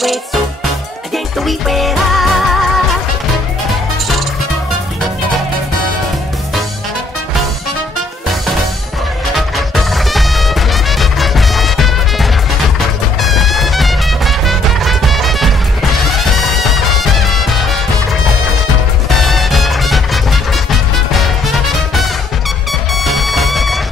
vamos mi amor, vamos como